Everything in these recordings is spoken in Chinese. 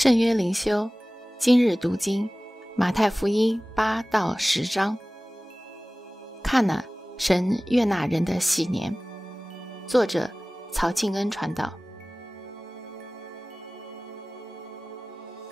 圣约灵修，今日读经，马太福音八到十章。看呐，神悦纳人的喜年。作者曹庆恩传道。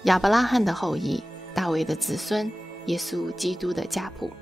亚伯拉罕的后裔，大卫的子孙，耶稣基督的家谱。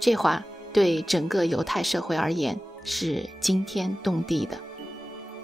这话对整个犹太社会而言是惊天动地的，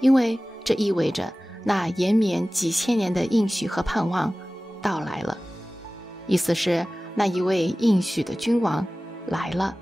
因为这意味着。那延绵几千年的应许和盼望到来了，意思是那一位应许的君王来了。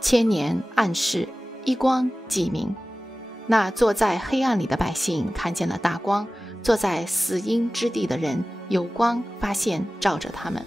千年暗示，一光即明。那坐在黑暗里的百姓看见了大光，坐在死荫之地的人有光发现照着他们。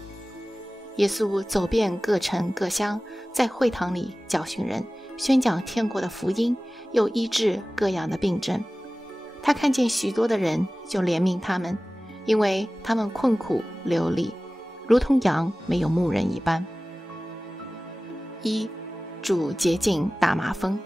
耶稣走遍各城各乡，在会堂里教训人，宣讲天国的福音，又医治各样的病症。他看见许多的人，就怜悯他们，因为他们困苦流离，如同羊没有牧人一般。一，主洁净大麻风。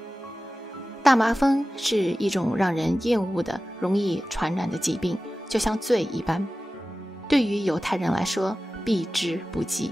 大麻风是一种让人厌恶的、容易传染的疾病，就像罪一般。对于犹太人来说，避之不及，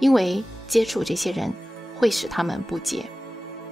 因为接触这些人会使他们不洁。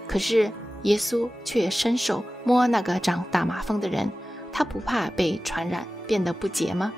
可是耶稣却伸手摸那个长大麻风的人。他不怕被传染变得不洁吗？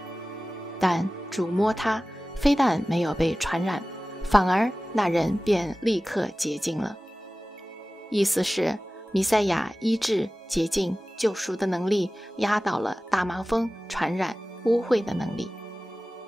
但主摸他，非但没有被传染，反而那人便立刻洁净了。意思是弥赛亚医治、洁净、救赎的能力压倒了大麻风传染污秽的能力。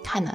看呢，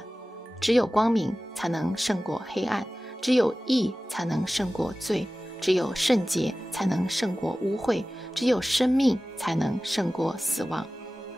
只有光明才能胜过黑暗，只有义才能胜过罪。只有圣洁才能胜过污秽，只有生命才能胜过死亡，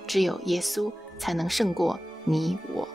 只有耶稣才能胜过你我。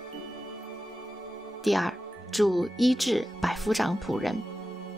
第二，主医治百夫长仆人，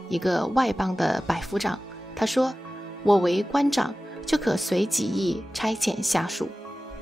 一个外邦的百夫长，他说：“我为官长，就可随己意差遣下属；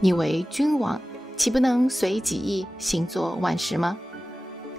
你为君王，岂不能随己意行作万事吗？”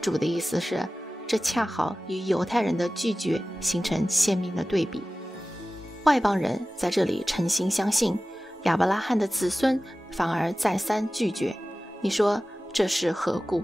主的意思是。这恰好与犹太人的拒绝形成鲜明的对比。外邦人在这里诚心相信，亚伯拉罕的子孙反而再三拒绝。你说这是何故？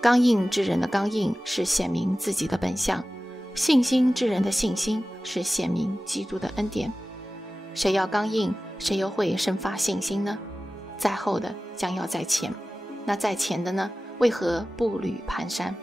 刚硬之人的刚硬是显明自己的本相，信心之人的信心是显明基督的恩典。谁要刚硬，谁又会生发信心呢？在后的将要在前，那在前的呢？为何步履蹒跚？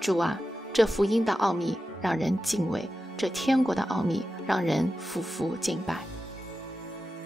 主啊，这福音的奥秘让人敬畏，这天国的奥秘让人夫妇敬拜。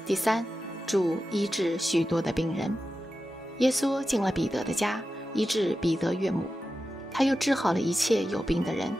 第三，主医治许多的病人。耶稣进了彼得的家，医治彼得岳母，他又治好了一切有病的人，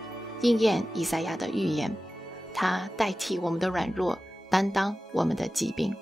应验以赛亚的预言。他代替我们的软弱，担当我们的疾病。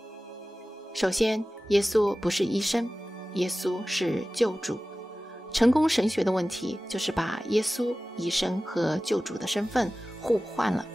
首先，耶稣不是医生，耶稣是救主。成功神学的问题就是把耶稣医生和救主的身份互换了。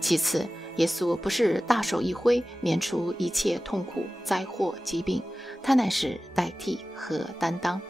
其次，耶稣不是大手一挥免除一切痛苦、灾祸、疾病，他乃是代替和担当。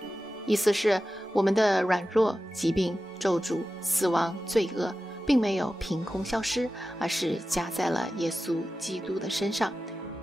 意思是我们的软弱、疾病、咒诅、死亡、罪恶，并没有凭空消失，而是加在了耶稣基督的身上。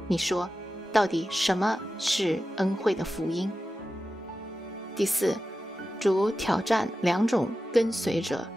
你说，到底什么是恩惠的福音？第四。主挑战两种跟随者。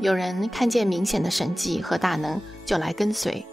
有人看见明显的神迹和大能就来跟随，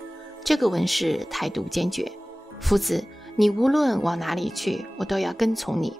这个文士态度坚决：“夫子，你无论往哪里去，我都要跟从你。”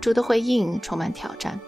主的回应充满挑战：“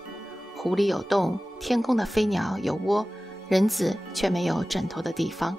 湖里有洞，天空的飞鸟有窝，人子却没有枕头的地方。”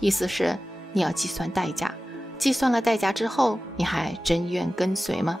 意思是你要计算代价，计算了代价之后，你还真愿跟随吗？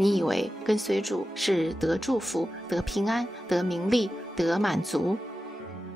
你以为跟随主是得祝福、得平安、得名利、得满足？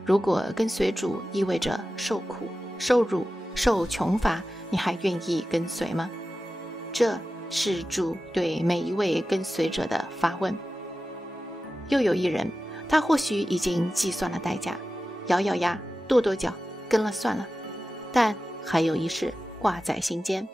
如果跟随主意味着受苦、受辱、受穷乏，你还愿意跟随吗？这是主对每一位跟随者的发问。又有一人，他或许已经计算了代价，咬咬牙、跺跺脚，跟了算了。但还有一事挂在心间。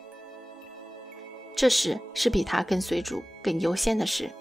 这事是比他跟随主更优先的事。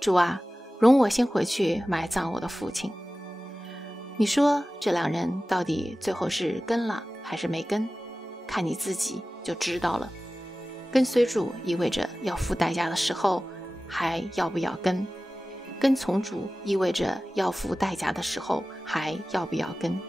主啊，容我先回去埋葬我的父亲。你说这两人到底最后是跟了还是没跟？看你自己就知道了。跟随主意味着要付代价的时候，还要不要跟？跟从主意味着要付代价的时候，还要不要跟？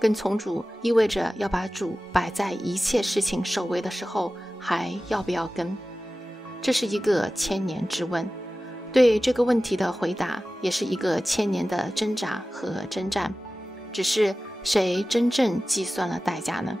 跟从主意味着要把主摆在一切事情首位的时候，还要不要跟？这是一个千年之问。对这个问题的回答，也是一个千年的挣扎和征战。只是谁真正计算了代价呢？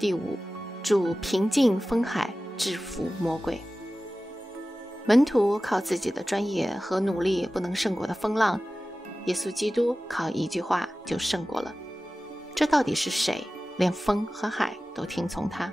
第五，主平静风海，制服魔鬼。门徒靠自己的专业和努力不能胜过的风浪，耶稣基督靠一句话就胜过了。这到底是谁？连风和海都听从他？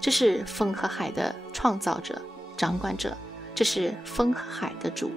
这是风和海的创造者、掌管者。这是风和海的主，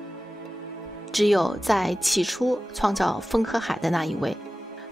只有在起初创造风和海的那一位，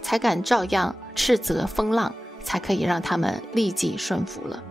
才敢照样斥责风浪，才可以让他们立即顺服了。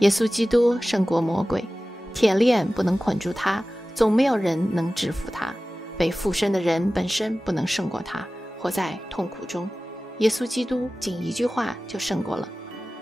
耶稣基督胜过魔鬼，铁链不能捆住他，总没有人能制服他。被附身的人本身不能胜过他，活在痛苦中，耶稣基督仅一句话就胜过了。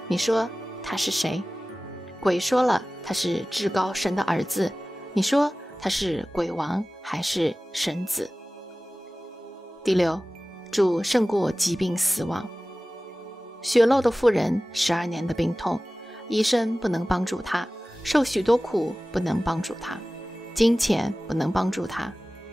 你说他是谁？鬼说了。他是至高神的儿子，你说他是鬼王还是神子？第六，主胜过疾病死亡。血漏的妇人十二年的病痛，医生不能帮助她，受许多苦不能帮助她，金钱不能帮助她，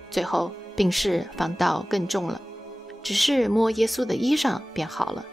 最后病势反倒更重了，只是摸耶稣的衣裳便好了。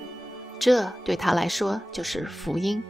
这对他来说就是福音。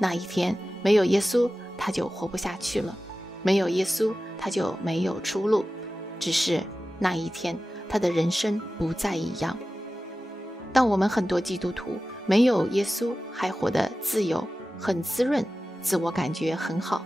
那一天没有耶稣。他就活不下去了，没有耶稣，他就没有出路。只是那一天，他的人生不再一样。当我们很多基督徒没有耶稣，还活得自由、很滋润，自我感觉很好，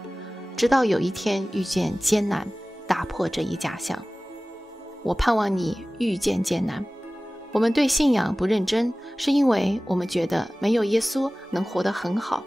直到有一天遇见艰难，打破这一假象。我盼望你遇见艰难。我们对信仰不认真，是因为我们觉得没有耶稣能活得很好。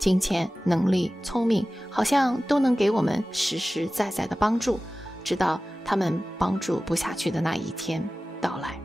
金钱、能力、聪明，好像都能给我们实实在在的帮助，直到他们帮助不下去的那一天到来。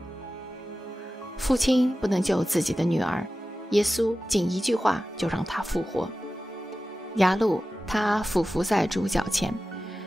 父亲不能救自己的女儿，耶稣仅一句话就让她复活。雅鲁他俯伏在主脚前，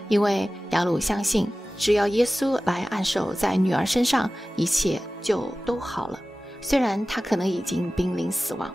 因为雅鲁相信，只要耶稣来按手在女儿身上，一切就都好了。虽然他可能已经濒临死亡。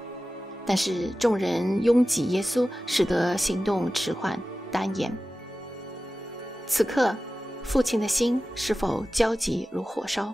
但是众人拥挤耶稣，使得行动迟缓单言。此刻，父亲的心是否焦急如火烧？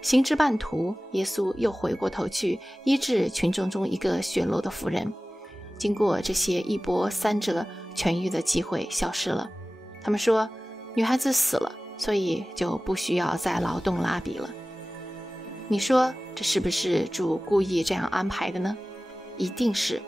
行至半途，耶稣又回过头去医治群众中一个血漏的妇人。经过这些一波三折，痊愈的机会消失了。他们说，女孩子死了，所以就不需要再劳动拉比了。你说，这是不是主故意这样安排的呢？一定是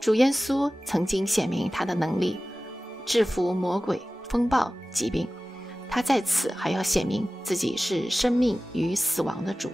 主耶稣曾经显明他的能力，制服魔鬼、风暴、疾病。他在此还要显明自己是生命与死亡的主。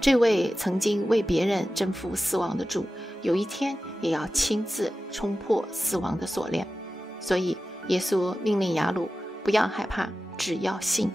这位曾经为别人征服死亡的主，有一天也要亲自冲破死亡的锁链。所以，耶稣命令雅鲁不要害怕，只要信。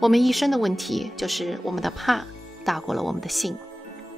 我们一生的问题就是我们的怕大过了我们的信。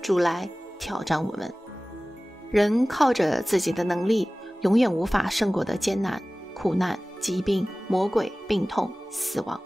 主来。挑战我们，人靠着自己的能力永远无法胜过的艰难、苦难、疾病、魔鬼、病痛、死亡，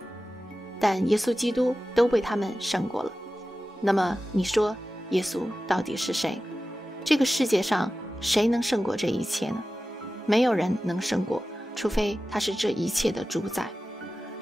但耶稣基督都被他们胜过了。那么你说，耶稣到底是谁？这个世界上谁能胜过这一切呢？没有人能胜过，除非他是这一切的主宰。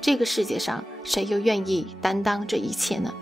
这个世界上谁又愿意担当这一切呢？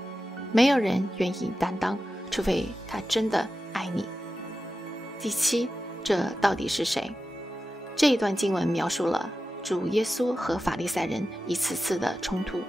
没有人愿意担当。除非他真的爱你。第七，这到底是谁？这一段经文描述了主耶稣和法利赛人一次次的冲突。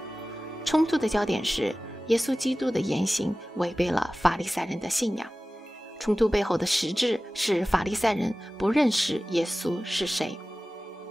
冲突的焦点是耶稣基督的言行违背了法利赛人的信仰。冲突背后的实质是法利赛人不认识耶稣是谁。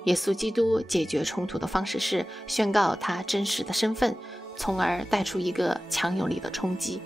耶稣基督解决冲突的方式是宣告他真实的身份，从而带出一个强有力的冲击。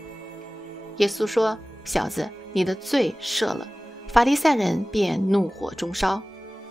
耶稣说：“小子，你的罪赦了。”法利赛人便怒火中烧。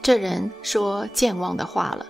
这人说健忘的话了。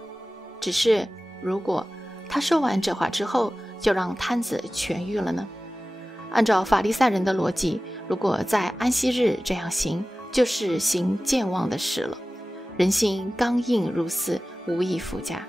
只是如果他说完这话之后就让瘫子痊愈了呢？按照法利赛人的逻辑，如果在安息日这样行，就是行健忘的事了。人性刚硬如斯，无以复加。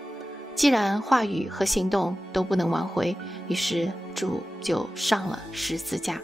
既然话语和行动都不能挽回，于是主就上了十字架。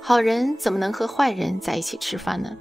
好人怎么能和坏人在一起吃饭呢？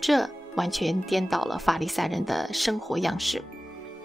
这完全颠倒了法利赛人的生活样式。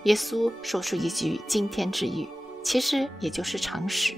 耶稣说出一句惊天之语，其实也就是常识：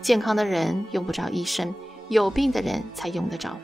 健康的人用不着医生，有病的人才用得着。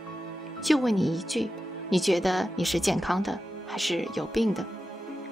就问你一句：你觉得你是健康的，还是有病的？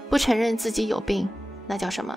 不承认自己有病，那叫什么？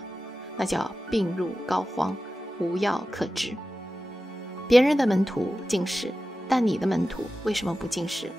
那叫病入膏肓，无药可治。别人的门徒进食，但你的门徒为什么不进食？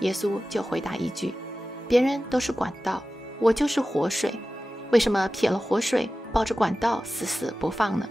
耶稣就回答一句：别人都是管道，我就是活水。为什么撇了活水，抱着管道死死不放呢？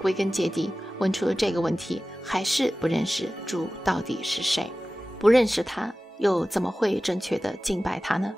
归根结底，问出这个问题，还是不认识主到底是谁。不认识他，又怎么会正确的敬拜他呢？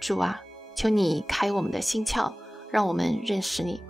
主啊，求你开我们的心窍。让我们认识你，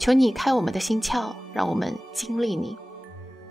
求你开我们的心窍，让我们经历你；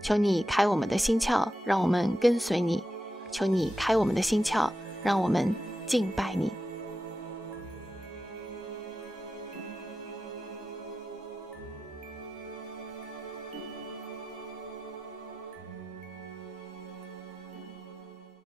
求你开我们的心窍，让我们跟随你；求你开我们的心窍，让我们敬拜你。